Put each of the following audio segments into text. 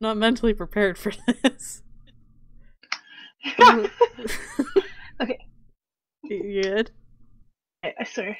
not mentally prepared for this. Okay. You good? I, swear.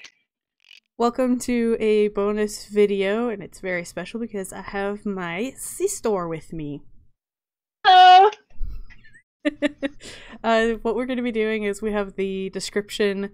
Welcome to a bonus video, and it's very special because I have my C-store with me. Oh, uh, what we're going to be doing is we have the description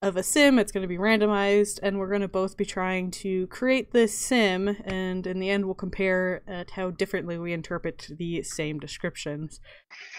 of a sim. It's going to be randomized, and we're going to both be trying to create this sim. And in the end, we'll compare at how differently we interpret the same descriptions.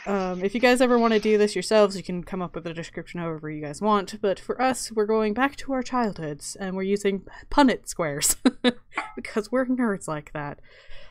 Um, if you guys ever want to do this yourselves, you can come up with a description however you guys want. But for us, we're going back to our childhoods, and we're using Punnett squares because we're nerds like that.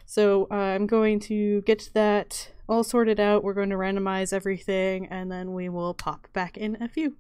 So I'm going to get that all sorted out. We're going to randomize everything, and then we will pop back in a few.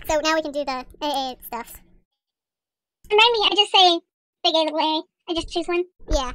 So now we can do the AA stuff. Remind me, I just say big A little A. I just choose one. Yeah.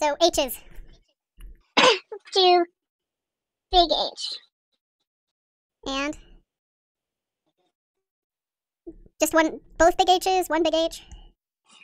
So H's. Do big H. And just one both big H's, one big H.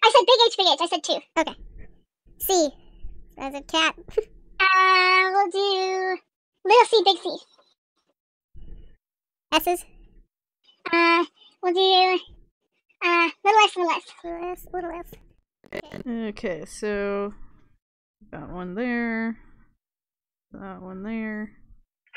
I said big H, big H. I said two. Okay. C. As a cat. Uh, we'll do little C, big C. S's. Uh, we'll do uh little S, little S. Little S, little S. Okay, so that one there, that one there.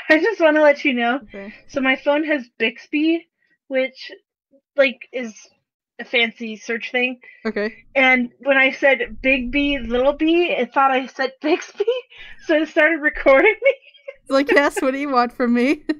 I just want to let you know. Okay. So my phone has Bixby, which like is a fancy search thing. Okay. And when I said Big B, Little B, it thought I said Bixby, so it started recording me. It's like, yes, what do you want from me?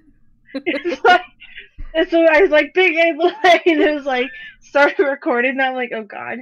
It's like, and so I was like Big A, Little and it was like started recording. And I'm like, oh god.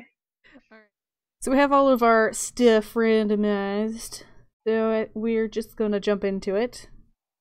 So we have all of our stuff randomized. So we're just gonna jump into it.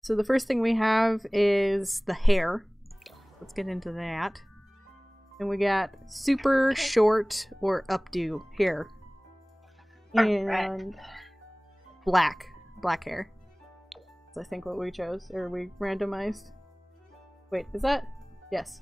So the first thing we have is the hair. Let's get into that. And we got super short or updo hair. And black. Black hair. That's I think what we chose. Or we randomized. Wait, is that? Yes.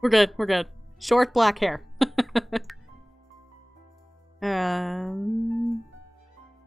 We're good, we're good. Short black hair. um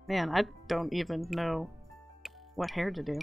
Man, I don't even know what hair to do.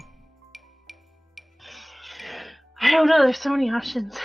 I don't know. There's so many options.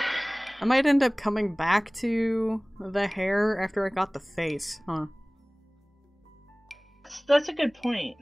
I might end up coming back to the hair after I got the face, huh? That's- That's a good point.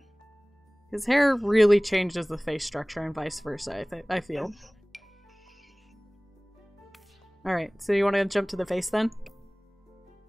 His hair really changes the face structure and vice versa, I, th- I feel. Alright, so you want to jump to the face then?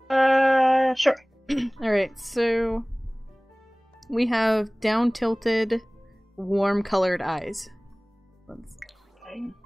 Uh, sure. Alright, so we have down tilted, warm colored eyes. Let's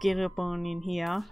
get up on in here.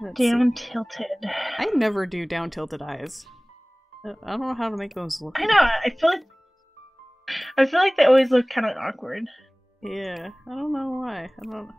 Let's see. Down tilted. I never do down tilted eyes. I don't know how to make those look. I know. I feel like I feel like they always look kind of awkward. Yeah, I don't know why. I don't.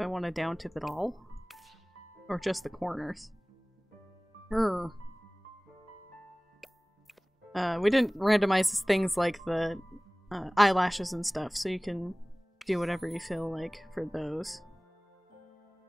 I want to down tip it all, or just the corners? Urgh. Uh, we didn't randomize things like the uh, eyelashes and stuff, so you can do whatever you feel like for those.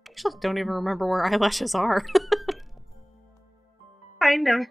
I actually, don't even remember where eyelashes are. Find them.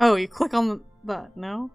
oh, you click on the, that? No.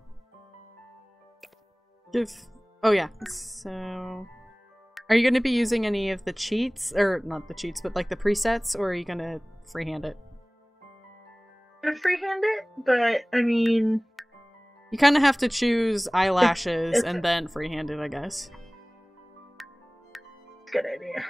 Give. Oh yeah. So, are you going to be using any of the cheats, or not the cheats, but like the presets, or are you going to freehand it? I freehand it, but I mean, You kind of have to choose eyelashes it's- and then freehand it, I guess. good idea.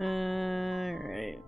Uh, alright.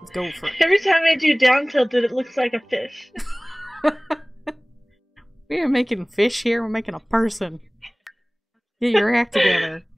Let's go for Every time I do down tilted, it looks like a fish. We are making fish here, we're making a person. Get your act together.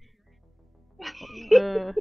Uh,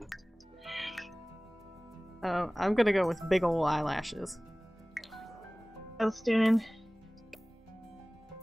oh, I'm gonna go with big ol' eyelashes. I was doing.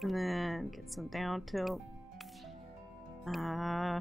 And then get some down tilt. Uh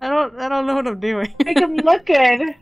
I don't I don't know what I'm doing. Make them look good.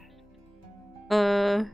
Uh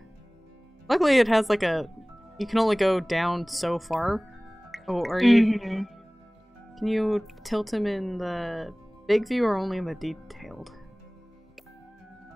luckily it has like a you can only go down so far. Oh, are you Mhm. can you tilt him in the big view or only in the detailed?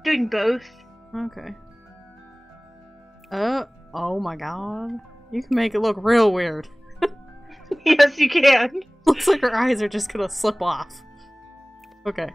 Doing both. Okay. Uh Oh my god. You can make it look real weird. yes, you can. Looks like her eyes are just gonna slip off. Okay.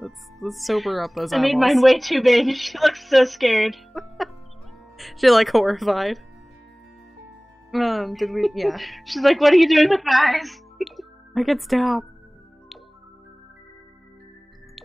Let's let's sober up those I made mine way too big. She looks so scared. She like horrified. Um, did we yeah. She's like, "What are you doing with my eyes?" I can stop.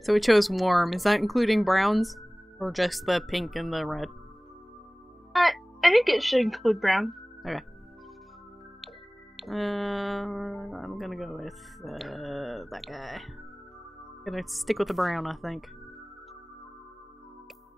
So we chose warm. Is that including browns? Or just the pink and the red? I think it should include brown. Okay. Uh, I'm gonna go with uh, that guy. Gonna stick with the brown, I think.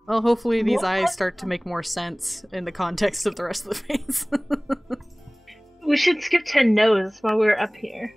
Well, hopefully these What? eyes start to make more sense in the context of the rest of the face. We should skip to nose while we're up here.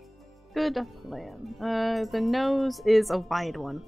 Good plan. Uh, the nose is a wide one.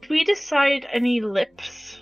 Did we decide any lips?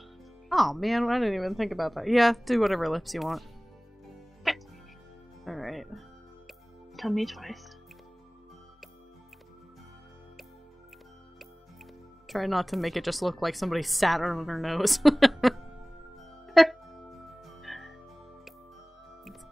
Oh man, I didn't even think about that. Yeah, do whatever lips you want. Okay. Alright. Tell me twice. Try not to make it just look like somebody sat on their nose. Let's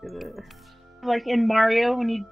get it. Like in Mario when he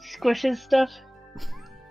squishes stuff.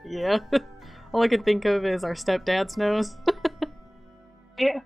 Yeah. All I can think of is our stepdad's nose. Yeah.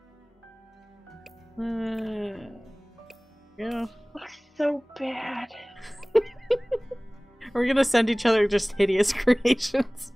Uh, yeah. Looks so bad. We're gonna send each other just hideous creations.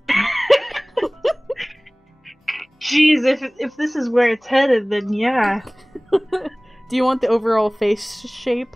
Jeez, if if this is where it's headed, then yeah. Do you want the overall face shape?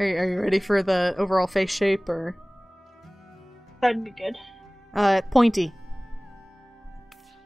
Are you, are you ready for the overall face shape or That'd be good. uh pointy?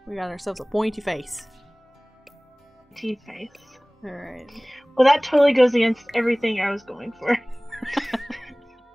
We got ourselves a pointy face. T face. All right. Well, that totally goes against everything I was going for.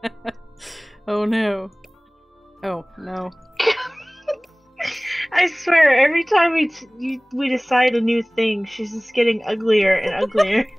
oh no. Oh no. I swear, every time we t- you, we decide a new thing, she's just getting uglier and uglier.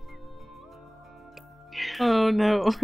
Oh no.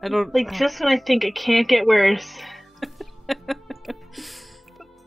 I don't like just when I think it can't get worse.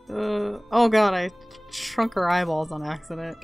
Uh, oh god, I shrunk her eyeballs on accident.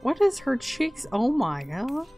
What is her cheeks? Oh my god.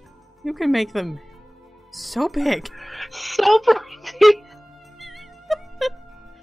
You can make them so big. So pretty.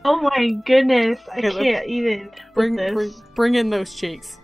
Oh my goodness, I Okay, can't even. with Bring, this. bring bring in those cheeks.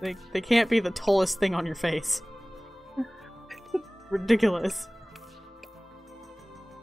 They they can't be the tallest thing on your face. Ridiculous.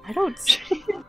I don't I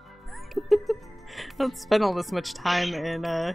don't spend all this much time in uh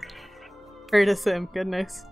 Sim, goodness.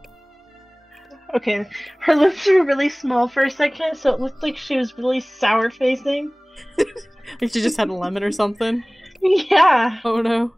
Okay, her lips were really small for a second, so it looked like she was really sour facing. Like she just had a lemon or something. Yeah. Oh no.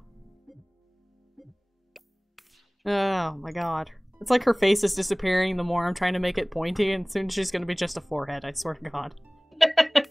Oh my god. It's like her face is disappearing the more I'm trying to make it pointy, and soon she's gonna be just a forehead, I swear to god.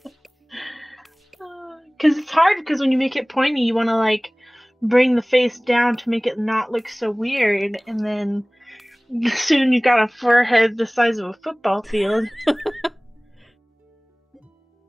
Because it's hard because when you make it pointy, you want to like bring the face down to make it not look so weird, and then soon you got a forehead the size of a football field.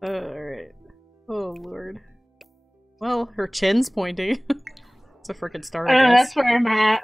Alright. Oh lord. Well, her chin's pointy. it's a freaking star, know, oh, that's where I'm at.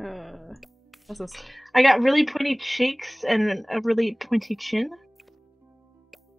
Uh, that's a s- I got really pointy cheeks and a really pointy chin.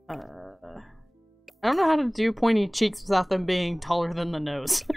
uh, I don't know how to do pointy cheeks without them being taller than the nose.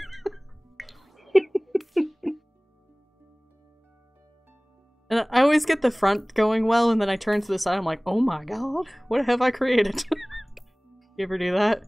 and I always get the front going well, and then I turn to the side. I'm like, oh my god, what have I created? you ever do that?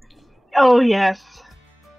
Oh yes.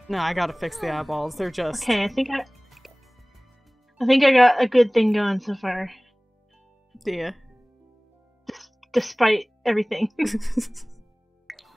No, I gotta fix the eyeballs. They're just Okay, I think I. I think I got a good thing going so far, yeah. despite everything.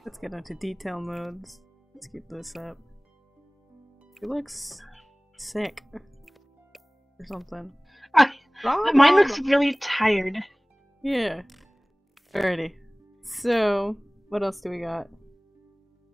Let's get into detail modes. Let's keep this up. It looks sick. Or something. Blah, mine blah, looks really tired. Yeah. Alrighty. So, what else do we got?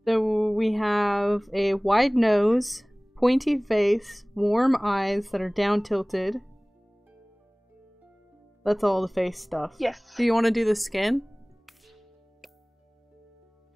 So, we have a wide nose, pointy face, warm eyes that are down tilted. That's all the face stuff. Yes. Do you want to do the skin?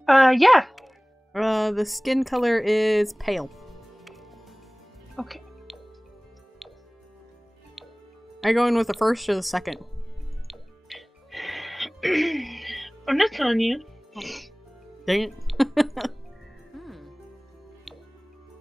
Uh, yeah. Uh, the skin color is pale. Okay. Are you going with the first or the second? I'm not telling you. Dang it.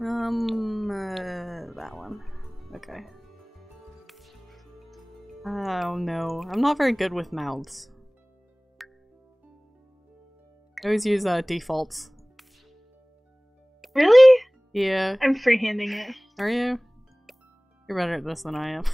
Um, uh, that one. Okay. Oh no, I'm not very good with mouths. I always use uh, defaults. Really? Yeah, I'm freehanding it. are you? You're better at this than I am.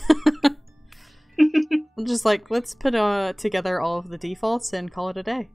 I'm just like, let's put uh, together all of the defaults and call it a day.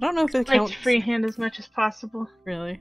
I don't know if it like counts. to freehand as much as possible. Really?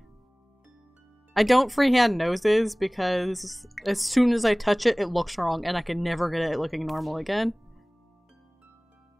I don't freehand noses because as soon as I touch it, it looks wrong and I can never get it looking normal again.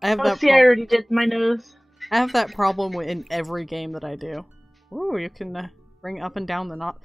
I have Oh, that see, I already did my nose. I have that problem in every game that I do. Ooh, you can uh, bring up and down the knot.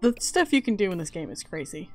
The stuff you can do in this game is crazy.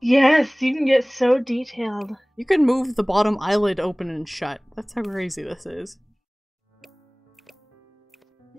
Yes, you can get so detailed. You can move the bottom eyelid open and shut. That's how crazy this is.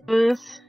This.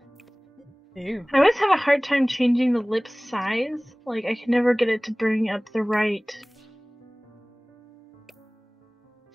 Ew. I always have a hard time changing the lip size. Like, I can never get it to bring up the right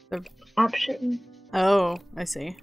The- option. Oh, I see.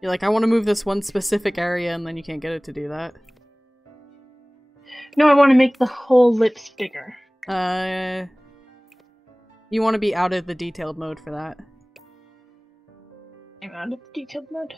You're like, I want to move this one specific area, and then you can't get it to do that. No, I want to make the whole lips bigger. Uh, you want to be out of the detailed mode for that. I'm out of the detailed mode.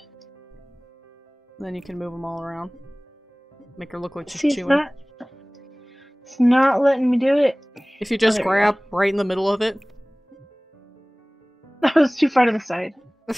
Then you can move them all around. Make her look like she's See, it's chewing. not. It's not letting me do it. If you just Oh, grab right in the middle of it. That was too far to the side.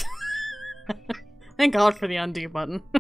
Thank God for the undo button.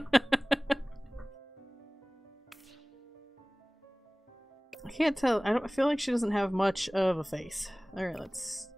I can't tell. I don't I feel like she doesn't have much of a face. Alright, let's.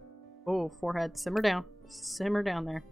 Oh, forehead. Simmer down. Simmer down there.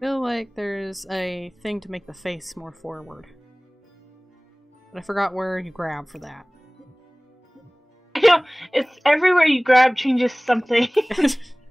Feel like there's a thing to make the face more forward. But I forgot where you grab for that. I know it's everywhere you grab changes something.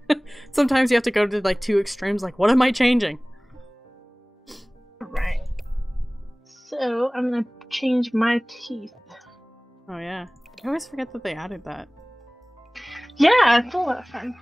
Sometimes you have to go to like two extremes, like, what am I changing? right. So I'm gonna change my teeth. Oh, yeah. I always forget that they added that. Yeah, it's a lot of fun.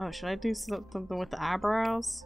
Oh, should I do something with the eyebrows?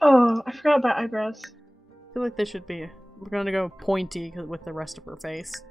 Oh, I forgot about eyebrows. I feel like they should be. We're gonna go pointy with the rest of her face.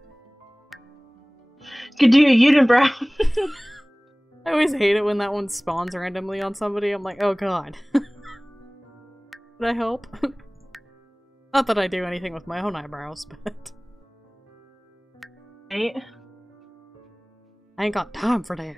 Could do a unibrow. I always hate it when that one spawns randomly on somebody. I'm like, oh god. Could I help? Not that I do anything with my own eyebrows, but right. I ain't got time for that.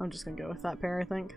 I'm just gonna go with that pair, I think.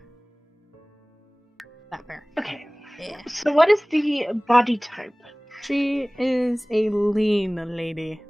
That pair. Okay. Yeah. So what is the body type? She is a lean lady.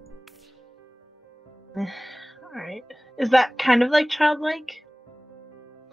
Alright. Is that kind of like childlike?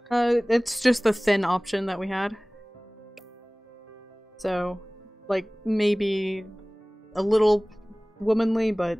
Uh, it's just the thin option that we had. So, like, maybe a little womanly, but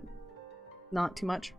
not too much.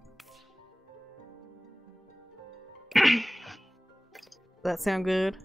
That sound good?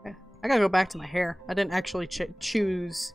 Okay. I gotta go back to my hair. I didn't actually ch choose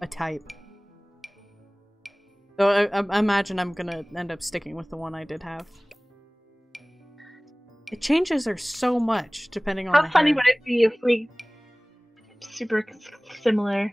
a type. So I, I imagine I'm gonna end up sticking with the one I did have. It changes her so much depending on How funny hair. would it be if we super similar?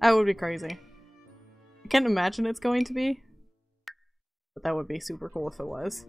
That would be crazy. I can't imagine it's going to be. But that would be super cool if it was.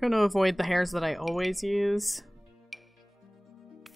Gonna avoid the hairs that I always use.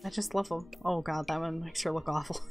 I just love them. Oh god, that one makes her look awful.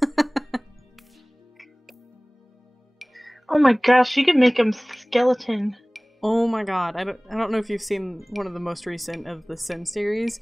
Oh my gosh, you could make him skeleton. oh my god, I don't, I don't know if you've seen one of the most recent of the Sim series,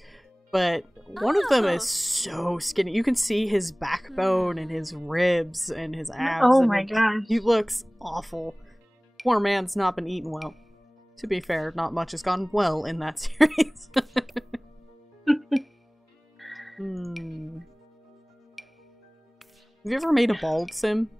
but one of them Oh. is so skinny. You can see his backbone and his ribs and his abs. Oh my gosh. He looks awful. Poor man's not been eating well. To be fair, not much has gone well in that series. hmm. Have you ever made a bald sim?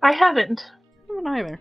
I haven't. I haven't either.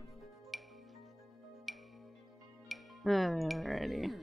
Alrighty.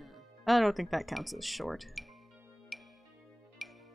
I don't think that counts as short.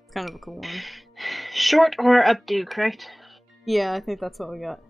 It's kind of a cool one. Short or updo, correct? Yeah, I think that's what we got.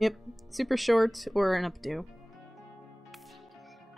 Yep, super short or an updo.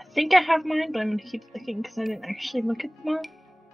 I think I have mine, but I'm gonna keep looking because I didn't actually look at them all.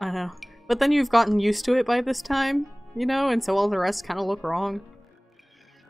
I know. But then you've gotten used to it by this time, you know, and so all the rest kind of look wrong.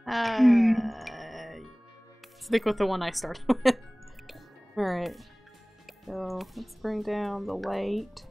Uh, Hmm. Stick with the one I started with. Alright. So, let's bring down the light.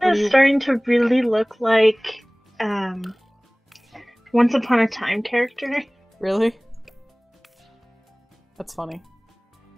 It's you- starting to really look like um, Once Upon a Time character. Really? That's funny.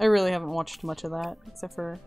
I really haven't watched much of that, except for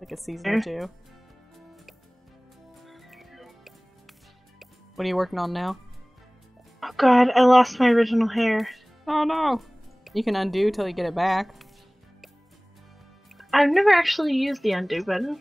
like a season or Eh. two. What are you working on now? Oh god, I lost my original hair. Oh no! You can undo till you get it back. I've never actually used the undo button.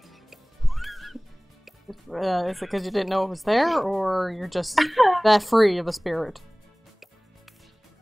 Uh, is it because you didn't know it was there, or you're just that free of a spirit?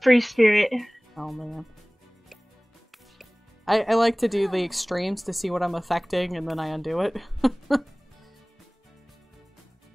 Free spirit. Oh man. I, I like to do the extremes to see what I'm affecting and then I undo it. uh,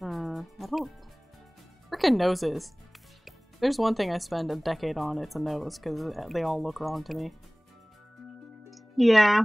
I don't. Freaking noses. There's one thing I spend a decade on, it's a nose, because they all look wrong to me. Yeah.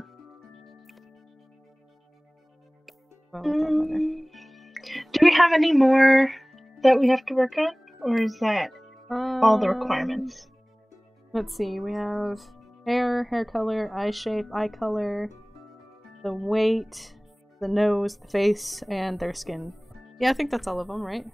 Well, don't matter. Mm, do we have any more that we have to work on? Or is that all the Um, requirements? Let's see, we have hair, hair color, eye shape, eye color, the weight, the nose, the face, and their skin. Yeah, I think that's all of them, right?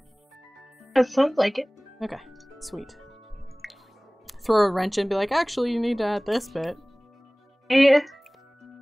That sounds like it. Okay, sweet. Throw a wrench in and be like, actually, you need to add this bit. Eh,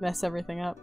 Mess everything up.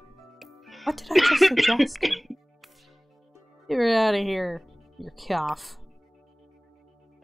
What did I just suggest? Get it out of here, you cough.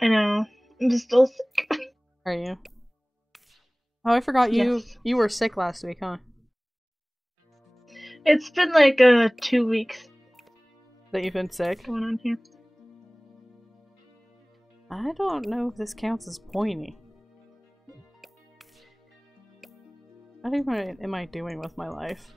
I know. I'm just still sick. Are you? Oh, I forgot you. Yes. You were sick last week, huh? It's been like uh two weeks That you've been sick. going on here. I don't know if this counts as pointy. What am I, am I doing with my life?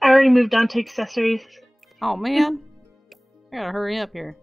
I already moved on to accessories. Oh man! I gotta hurry up here.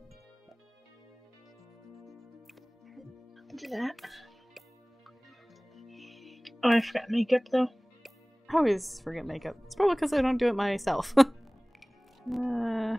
Do that. Oh, I forgot makeup though. I always forget makeup. It's probably because I don't do it myself. uh,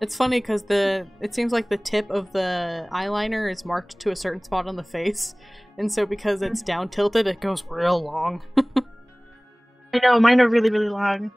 it's funny because the it seems like the tip of the eyeliner is marked to a certain spot on the face, and so because it's down tilted, it goes real long. I know mine are really really long.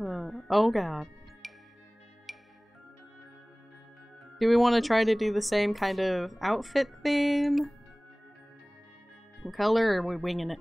Uh, oh god. Do we want to try to do the same kind of outfit theme? Color, or are we winging it?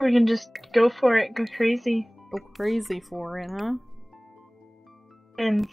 We can just go for it, go crazy, Go crazy for it, huh? and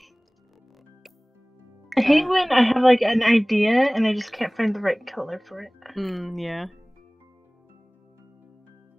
I hate when I have like an idea and I just can't find the right color for it. Mm, yeah.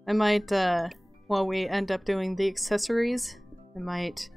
I might, uh, while we end up doing the accessories, I might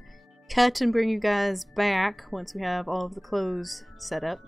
cut and bring you guys back once we have all of the clothes set up.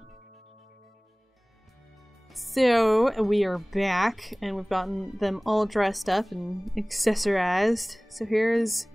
So, we are back, and we've gotten them all dressed up and accessorized. So here's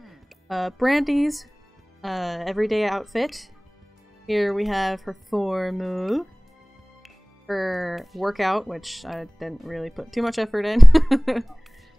uh, Brandy's uh, everyday outfit. Here we have her formal her workout, which I didn't really put too much effort in.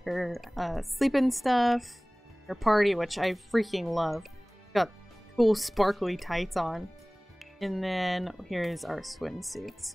her uh, sleeping stuff. Her party, which I freaking love. Got cool sparkly tights on. And then here's our swimsuits.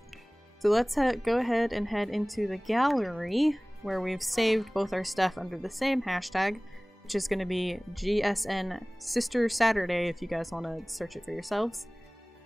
So let's go ahead and head into the gallery where we've saved both our stuff under the same hashtag, which is going to be GSN Sister Saturday if you guys want to search it for yourselves.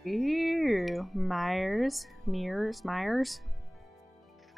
Ew, Myers, Mears, Myers.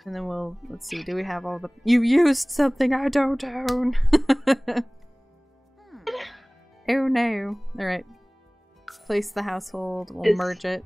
And then we'll, let's see, do we have all the- You used something I don't own! Hmm. oh no. Alright. Place the household, we'll Is- merge it.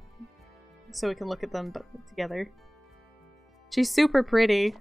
So we can look at them both together. She's super pretty.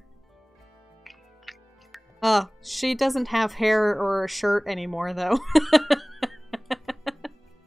Oh, she doesn't have hair or a shirt anymore though.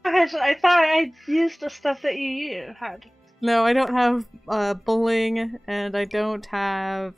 Gosh, I thought I used the stuff that you had. No, I don't have uh, bullying, and I don't have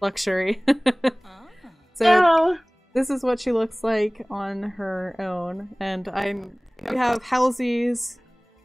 luxury. so No. this is what she looks like on her own, and I'm we have Halsey's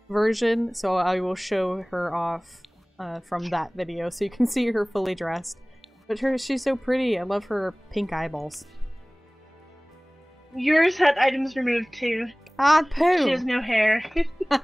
version, so I will show her off uh, from that video so you can see her fully dressed. But her, she's so pretty. I love her pink eyeballs. Yours had items removed too. Ah, poo! She has no hair.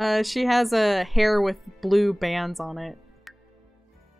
uh, she has a hair with blue bands on it.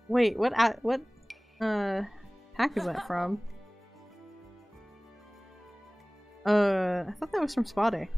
Wait, what? What? Uh, hack is that from? Uh, I thought that was from Spotty.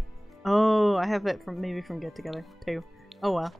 Oh, I have it from maybe from Get Together too. Oh well.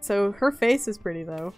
So her face is pretty though.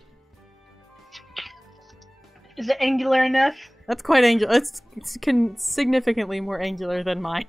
Is it angular enough? That's quite angular. It's, it's con- significantly more angular than mine.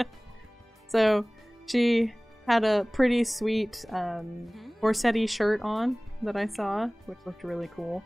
so she had a pretty sweet um, corsetti shirt on that I saw, which looked really cool.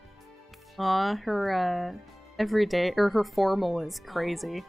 Aw, her uh, everyday or her formal is crazy.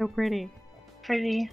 So pretty. Pretty.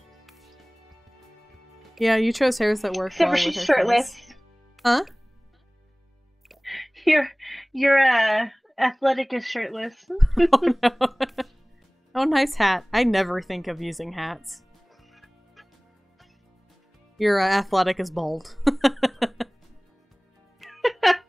Yeah, you chose hairs that work Except well for she's shirtless. face. Huh? Your your uh athletic is shirtless. oh no. oh, nice hat. I never think of using hats. Your uh, athletic is bald.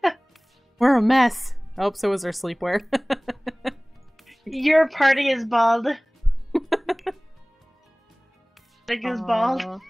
We're a mess. Oh, so is our sleepwear. Your party is bald. Bald.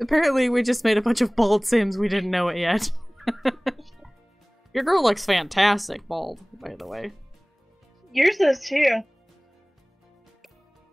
Apparently, we just made a bunch of bald sims. We didn't know it yet. Your girl looks fantastic bald, by the way. Yours does too.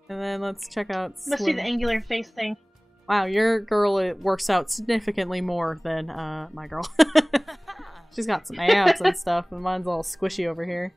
And then let's check out. Must the angular face thing. Wow, your girl it works out significantly more than uh my girl. She's got some abs and stuff, and mine's all squishy over here.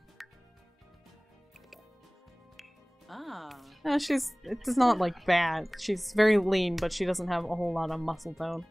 No, she's it's not like bad. She's very lean, but she doesn't have a whole lot of muscle tone.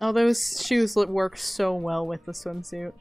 Oh, those shoes look work so well with the swimsuit.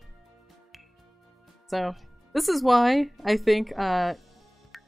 So, this is why I think uh,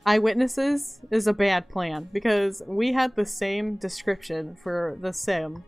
eyewitnesses is a bad plan because we had the same description for the sim,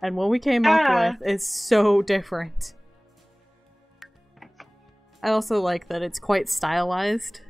and what we came Ah. up with is so different. I also like that it's quite stylized.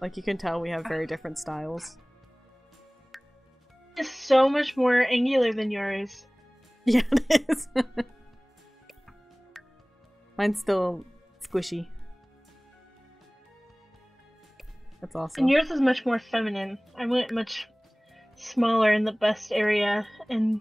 Like you can tell we have very different styles. It's so much more angular than yours. Yeah, it is. Mine's still squishy. That's awesome. And yours is much more feminine. I went much smaller in the bust area and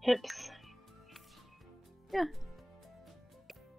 hips. Yeah.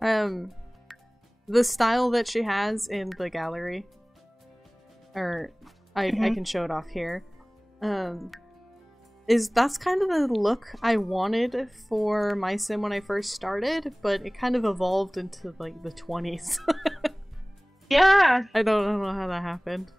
Um, the style that she has in the gallery, or I I Mhm. can show it off here. Um, is that's kind of the look I wanted for my sim when I first started, but it kind of evolved into like the twenties. Yeah. I don't, I don't know how that happened.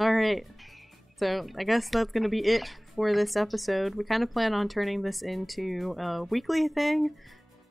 Alright. So, I guess that's gonna be it for this episode. We kind of plan on turning this into a weekly thing.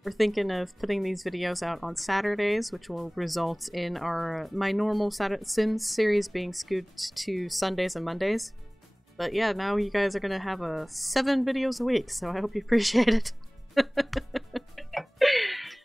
We're thinking of putting these videos out on Saturdays, which will result in our my normal Sat- Sims series being scooped to Sundays and Mondays. But yeah, now you guys are gonna have a seven videos a week, so I hope you appreciate it.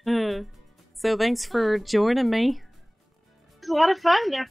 Uh, so thanks for joining me. It's a lot of fun. Yeah.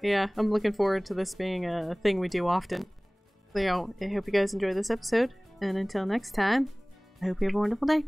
Yeah, I'm looking forward to this being a thing we do often. So, you know, I hope you guys enjoy this episode, and until next time, I hope you have a wonderful day.